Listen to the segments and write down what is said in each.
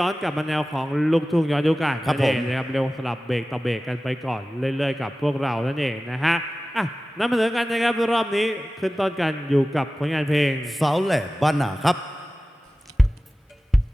ย้อนกลับมาแนวของลูกทุ่งย้อนยุคกันครันนเองนะครับเร็วสลับเบรกต่อเบรกกันไปก่อนเรื่อยๆกับพวกเรานั่นเองนะฮะอะนำมาถึงกันนะครับรอบนี้ขึ้นต้นกันอยู่กับผลงานเพลงเสาแหล่บ้านนาครับ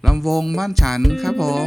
ลำวงบ้านฉันครับผม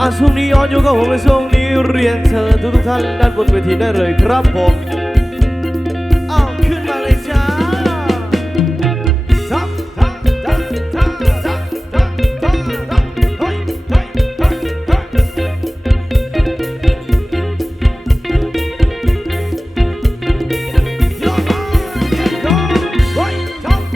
อาชุวนี้ย้อนอยู่กับผมในช่วงนี้เรียนเชิญทุกทุกท่านด้านบนเวทีได้เลยครับผม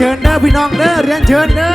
เชิญเด้อพี่น้องเด้อเรียนเชิญเด้อ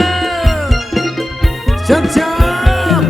เชิญเชิญ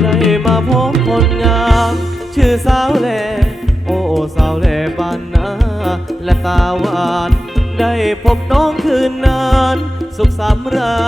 ไมาพบคนงาม ชื่อสาวแล่โอ้สาวแล่บานนาและตาหวาน ได้พบน้องคืนนาน สุขสำราญ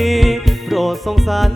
ีโปรดสงสาร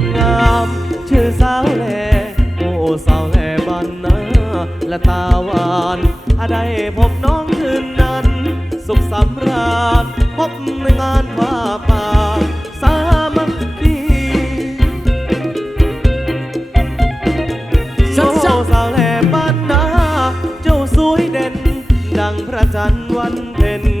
จันทร์วันเพ็ญ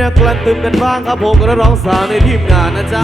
นกลันตึมกันบ้างครับผมก็บน้องสาวในทีมงานนะจ๊ะ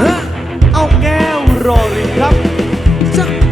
เอาแก้วรอลิงครับ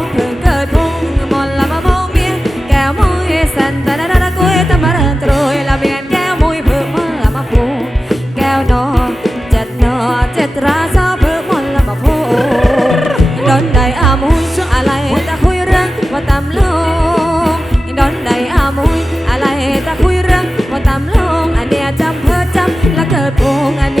Cô ng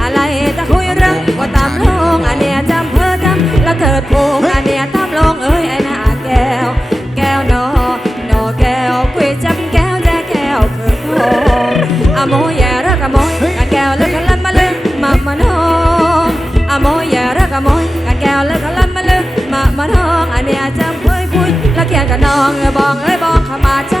กะน้องเออบอกเอ้ยบอกขามาจ้า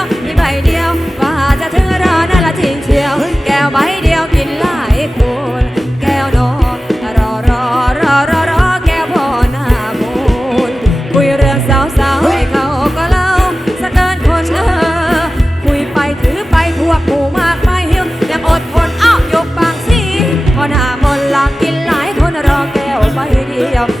Yeah.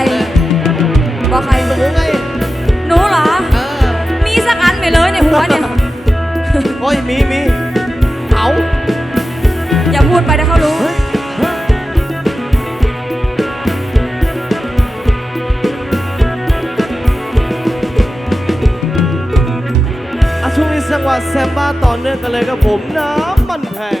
แซมบ้าต่อเนื่องกันเลยครับผมน้ำมันแพง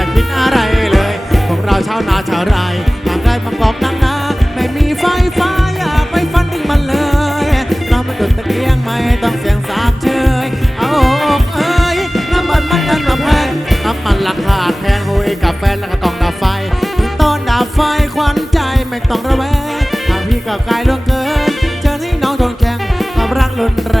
ไม่ต้องระแวงหากพี่กับกายล่วงเกินเจอให้น้องทนแข่งความรักลุนแรง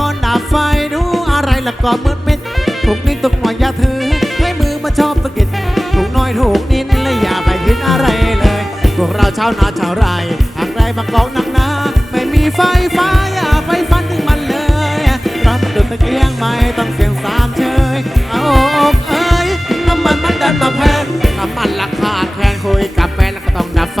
แล้วก็มื่อเม็ดถูกนิดตกหน่อยอย่าถือ ให้มือมาชอบตะกิดถูกน้อยถูกนินและอย่าไปคิดอะไรเลย พวกเราชาวนาชาวไร่หากไรมากองนักหนาไม่มีไฟฟ้าอย่าไปฟันถึงมันเลยรับดุดตะเกียงไม่ต้องเสียงสามเชยเอาอกเอ้ยน้ำมันมันดันมาแพงน้ำมันราคาแพงคุยกับแฟนแล้วก็ต้องดับไฟ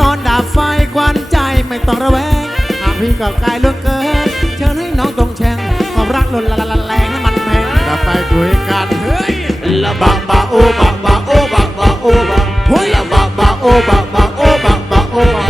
ตอนดับไฟกวนใจไม่ต้องระแวงหากพี่กับกายเลืกเกินเชิญให้น้องตรงแชง รงให้มันแพงจะไปคุยกันเฮ้ยละบะบะโอบะบะโอบะบะโอบะเฮ้ยละบะบะโอบะบะโอบะบะโอบะ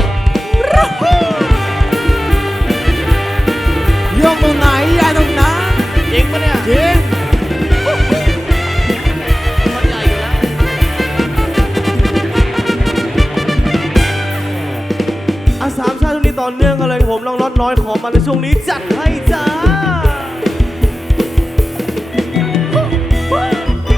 โยกตรงไหนยายตรงนั้นจริงปะเนี่ยจริงมันใหญ่อยู่แล้วอาสามชาติช่วงนี้ต่อเนื่องกันเลยครับผมน้องรถน้อยขอมาในช่วงนี้จัดให้จ้า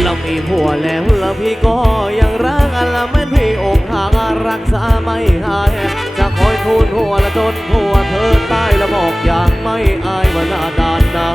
เฮ้ยเรามีผัวแล้วแล้วพี่ก็ยังรักอันละแม่นพี่อกหักรักษาไม่หายจะคอยทูลหัวละจนหัวเธอตายแล้วบอกอย่างไม่อายว่าหน้าด้านหน้า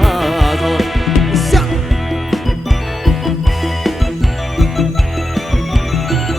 ทน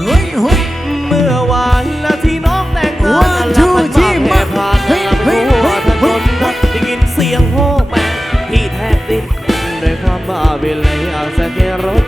เฮ้ยเฮ้ยเมื่อวานละที่น้องแต่งงาน One, แล้วมัน two, มา three, แผ่ผ่านเฮ้ยแล้วไปทั่วถนนเฮ้ยได้ยินเสียงโห่แม่พี่แทบดิ้นด้วยความบ้าไปเลยอยากจะแค่รถ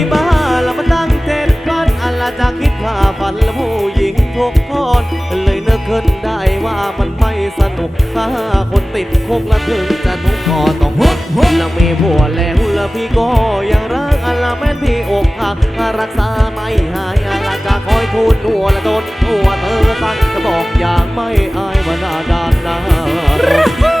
นแล้วผู้หญิงทุกคนเลยนึกขึ้นได้ว่ามันไม่สนุกถ้าคนติดคุกแล้วถึงจะทุกข์คอต้องหดแล้วมีผัวแล้วแล้วพี่ก็ยังรักอันละแม่นพี่อกหักรักษาไม่หายอันละจะคอยทูลหัวละจนหัวเธอตั้งจะบอกอย่างไม่อายว่าหน้าด้านหน้า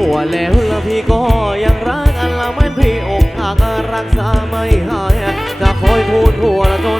หัวแล้วแล้วพี่ก็ยังรักอันละแม่นพี่อกหักรักษาไม่หายจะคอยทูลหัวละจน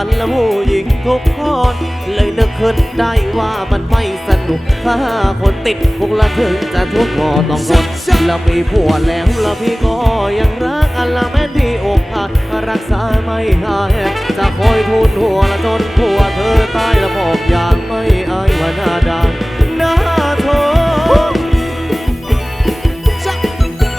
ฝันละผู้หญิงทุกคน เลยนึกขึ้นได้ว่ามันไม่สนุก ถ้าคนติดคุกละถึงจะทุกข์ก็ต้องทนแล้วมีผัวแล้วแล้วพี่ก็ยังรักอันละแม่นพี่อกหักรักษาไม่หาย จะคอยทูลหัวละจนผัวเธอตายแล้วบอกอย่างไม่อายว่าหน้าด้านหน้า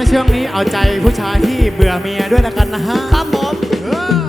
ในช่วงนี้เอาใจผู้ชายที่เบื่อเมียด้วยแล้วกันนะฮะครับผมเออ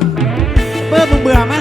เบื่อมึงเบื่อไหม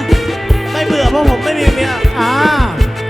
ไม่เบื่อเพราะผมไม่มีเมียอ่า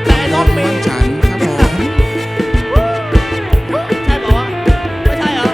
แต่ไอ้รถมีบ้านฉันครับผม ใช่เปล่าวะไม่ใช่เหรอ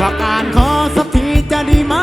ว่าการขอสักทีจะดีไหม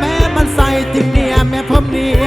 แม้มันใส่ติมเนียแม่ผมเนีย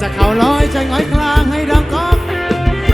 จะเข้าร้อยใจง้อยคลางให้ดังก๊อก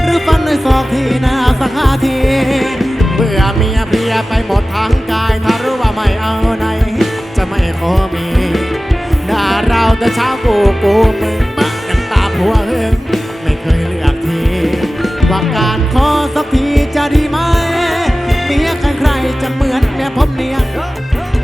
หรือฟันในศอกทีหน้าสักห้าที เบื่อเมียเพียไปหมดทั้งกาย ถ้ารู้ว่าไม่เอาไหน จะไม่ขอมีด่าเราแต่เช้ากูกูมึงมายังตามหัวหึงไม่เคยเลือกที ว่าการขอสักทีจะดีไหมเมียใครๆจะเหมือนเมียผมเนี่ย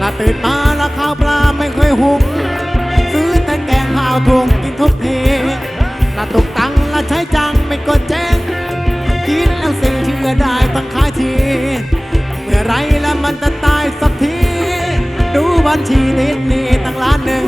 ละตื่นมาละข้าวปลาไม่เคยหุงซื้อแต่แกงข้าวทุงกินทุกทีละตกตังละใช้จังไม่กดแจ้งกินแล้วเส อได้ตั้งขายที เมื่อไรแล้วมันจะตายสักที ดูบัญชีนิดนี้ตั้งล้านหนึ่ง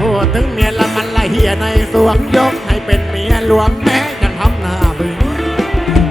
พูดถึงเมียละมันละเหียในสวงยกให้เป็นเมียหลวงแม้ยังทำหน้าบึ้ง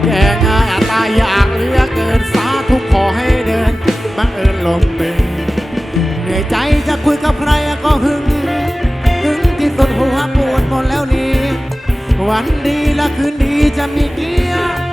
แก่ง่ายอาตายอยากเหลือเกินสาทุกขอให้เดินบังเอิญลงเป็นเหนื่อยใจจะคุยกับใครก็หึงหึงที่สุดหัวปวดหมดแล้วนี่วันดีละคืนดีจะมีเกียร์ดูสิเนี่ย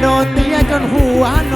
โดนเตียจนหัวโน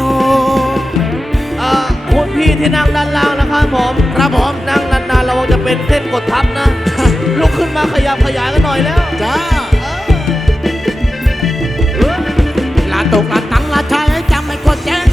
เอ่อคุณพี่ที่นั่งด้านล่างนะครับผม ครับผม นั่งนานๆระวังจะเป็นเส้นกดทับนะ ลุกขึ้นมาขยับขยายกันหน่อยแล้วจ้าลาตกลาตังลาชายให้จำไม่กดแจ้ง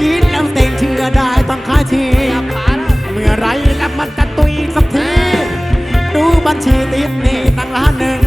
กินแล้วเต็งเชื่อได้ต้องขายที ขยับขานะเมื่อไรแล้วมันจะตุยสักที ดูบัญชีติดหนี่ตั้งล้านหนึ่ง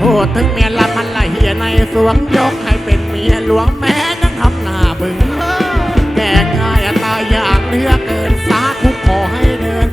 พูดถึงเมียละมันละเหียในสวงยกให้ เป็นเมียหลวงแม่นั่งทำหน้าบึ้งแก่ง่ายตายอยากเลือกเกินสาคุกขอให้เดิน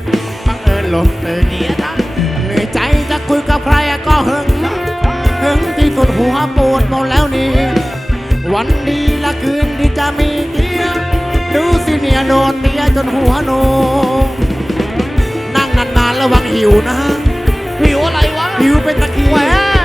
บังเอิญลมเตอเนียดันเหนื่อยใจจะคุยกับใครก็หึงหึงที่สุดหัวปวดหมดแล้วนี่วันดีละคืนที่จะมีเกียดูสิเนี่ยโดนเมียจนหัวโนนั่งนานๆระวังหิวนะหิวอะไรวะหิวเป็นตะกี้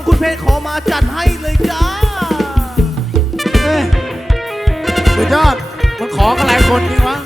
น้องเอิร์ธมังคุณเพชรขอมาจัดให้เลยจ้าเฮ้ยสุดยอดมันขอกันหลายคนจริงวะ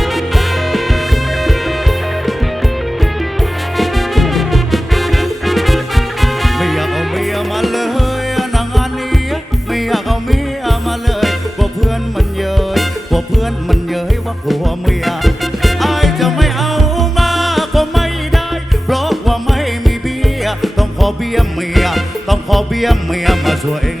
เมียมาช่วยง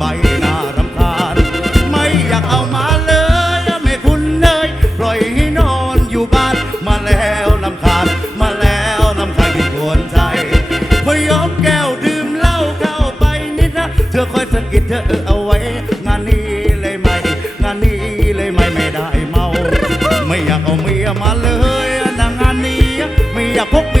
อยากพกเมี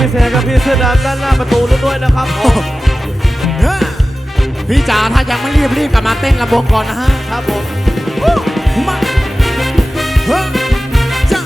พิเศษกับพี่เสื้อดำด้านหน้าประตูนู้นด้วยนะครับผมเฮ้ยพี่จ๋าถ้ายังไม่รีบรีบกลับมาเต้นลำวงก่อนนะฮะครับผมมาเฮ้ยจ้า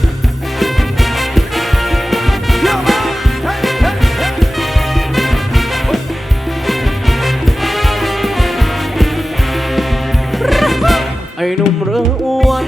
ไอ้หนุ่มเรืออ้วน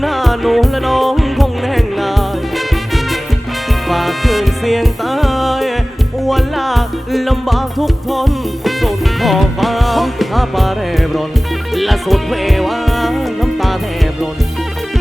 หน้าหนูและน้องคงแน่งนายฝากคืนเสียงตายอ้วน ลำบากทุกทนสุดขอบฟ้าถ้าปลาแรบรนและสุดเววาน้ำตาแทบหล่น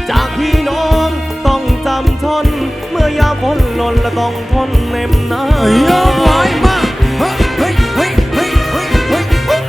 จากพี่น้องต้องจำทน เมื่อยามฝนหล่นและต้องทนเน็มหนาเอ้ยยกไว้มาเฮ้ยเฮ้ยเฮ้ยเฮ้ยเฮ้ยเฮ้ยเฮ้ย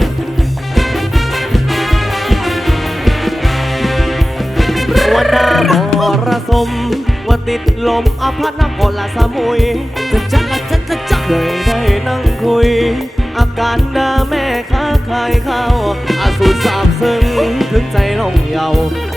ว่าหน้ามรสมว่าติดลมอภัทนครละสมุยจะ เคยได้นั่งคุย อาการหน้าแม่ค้าขายข้าวอาสูรสาบซึ้งถึงใจลงเยา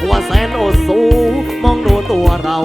ว่าแสนอดสูมองดูตัวเรา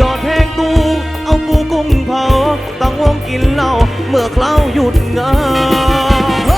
ยอดแทงตูเอาปูกุ้งเผาตั้งวงกินเหล้าเมื่อเคล้าหยุดงาน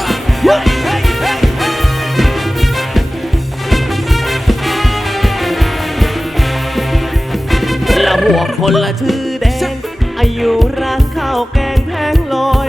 ละหัวคนละชื่อแดง อายุร้านข้าวแกงแพงลอย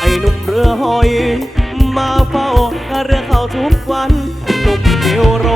ไอ้หนุ่มเรือหอย มาเฝ้าเรือเข้าทุกวัน หนุ่มเดียวโร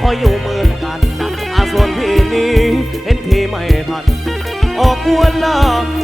คอยอยู่เหมือนกันนะอาส่วนพี่นี้ เห็นพี่ไม่ทัน ออกกวนลา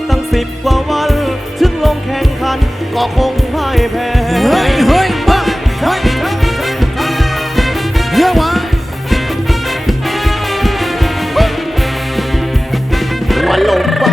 ตั้งสิบกว่าวัน ถึงลงแข่งขัน ก็คงพ่ายแพ้ เฮ้ยเฮ้ย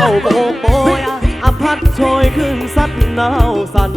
าโบกโบยอพัดโชยขึ้นซัดหนาวสั่น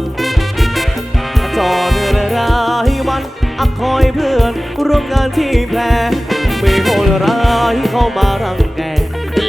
จอเธอรายวันอักคอยเพื่อนร่วมงานที่แพรมีคนร้ายเข้ามารังแก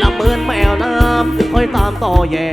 ละเมินแมวน้ำคอยตามต่อแย่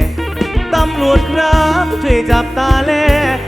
ตำรวจครับช่วยจับตาแล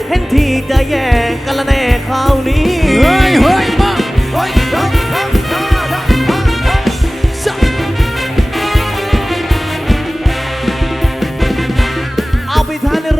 เห็นที่จะแย่กันละแน่คราวนี้ เฮ้ยเฮ้ย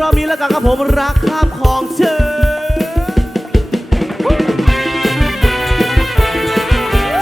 อบนี้แล้วกันครับผมรักข้ามของเชิญ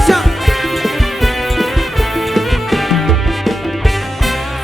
ชะ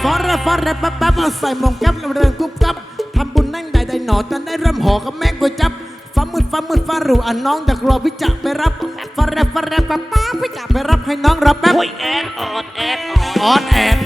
ฟอร์ฟอร์แป๊บแป๊บใส่หมองแก๊ปแล้วเริงกุ๊บกับทำบุญนั่งได้ได้หนอจนได้เริ่มห่อกับแม่ก๋วยจับฟ้ามืดฟ้ามืดฟ้ารูอะน้องจะกลัวพิจะไปรับฟอร์ฟอร์ป๊บป๊บพิจะไปรับให้น้องรับแป๊บโอ้ยแอดออดแอดออดออนแอน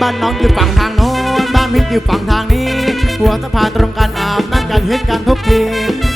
บ้านน้องอยู่ฝั่งทางโน้นบ้านพี่อยู่ฝั่งทางนี้ หัวสะพานตรงกันอาบนั่นกันเห็นกันทุกที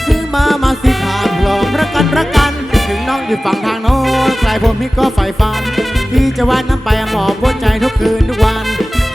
คือมามาสิขามลอกรักกันรักกัน ถึงน้องอยู่ฝั่งทางโน้นใครผมพี่ก็ใฝ่ฝัน ที่จะว่ายน้ำไปหมอบหัวใจทุกคืนทุกวัน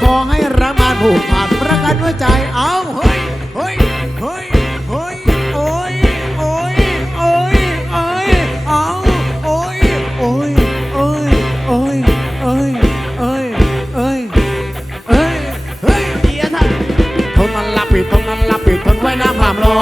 ขอให้รักมาผูกพันรักกันหัวใจเอาเฮ้ยเฮ้ยเฮ้ยเฮ้ย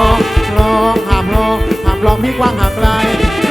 องลองห้ามลองห้ามลองพี่กว้างห่างไกล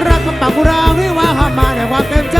รักกับปากกุราพี่ว่าห้ามมาในความเต็มใจ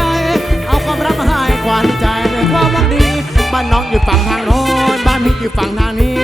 เอาความรักมาให้ขวัญใจในความหวังดีบ้านน้องอยู่ฝั่งทางโน้นบ้านพี่อยู่ฝั่งทางนี้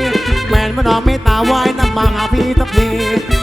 แม่นมาน้องไม่ตาไว้น้ำมาหาพี่ทักที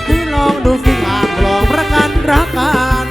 พี่ลองดูสิห่างลองรักกันรักกัน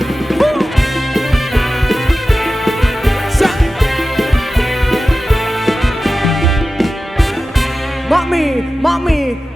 มะหมี่มะหมี่มะหมี่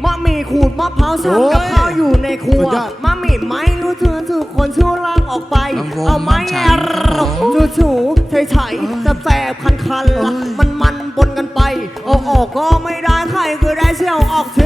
ขูดมะพร้าวสั่งกับข้าวอยู่ในครัวสุดยอดมะหมี่ไม่รู้เธอทุกคนชั่วลากออกไป ลำวงเอาไม้บ้านฉัแอนรครับผมจูจูเฉยเฉยแสบแสบคันคันๆละมันมันปนกันไปเอาออกก็ไม่ได้ใครก็ได้เชี่ยวออกเท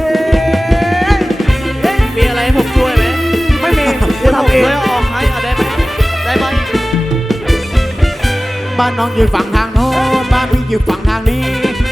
มีอะไรให้ผมช่วยไหมไม่มีเดี๋ยวผมทำเองช่วยเอาออกให้เอาได้ไหมได้ไหมบ้านน้องอยู่ฝั่งทางโน้นบ้านพี่อยู่ฝั่งทางนี้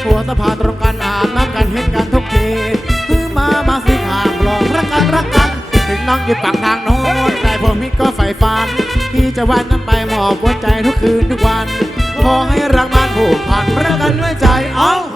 หัวสะพานตรงกันอาบน้ำกันเห็นกันทุก น้องอยู่ฝั่งทางโน้นแต่ผมพี่ก็ใฝ่ฝัน ที่จะว่ายน้ำไปหมอบหัวใจทุกคืนทุกวัน ขอให้รักมันผูกพันรักกันด้วยใจ เอาเฮ้ยเอา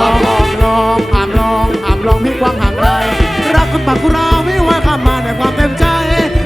ว้น้ำหามลองลองหามลองหามลองพี่กว้ามห่างไกลรักคุณปากคุณราไม่ว่าข้ามมาในความเต็มใจ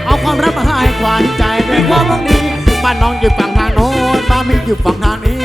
เอาความรักมาให้ขวัญใจในวยความหวังดีบ้านน้องอยู่ฝั่งทางโน้นบ้านพี่อยู่ฝั่งทางนี้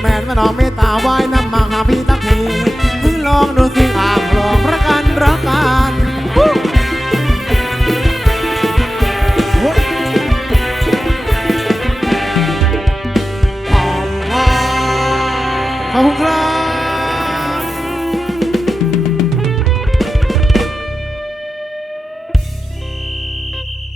แม่นว่าน้องไม่ตาไว้น้ำมาหาพี่ตักที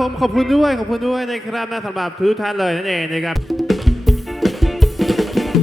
ผมขอบคุณด้วยขอบคุณด้วยนะครับนะสำหรับทุกท่านเลยนั่นเองนะครับ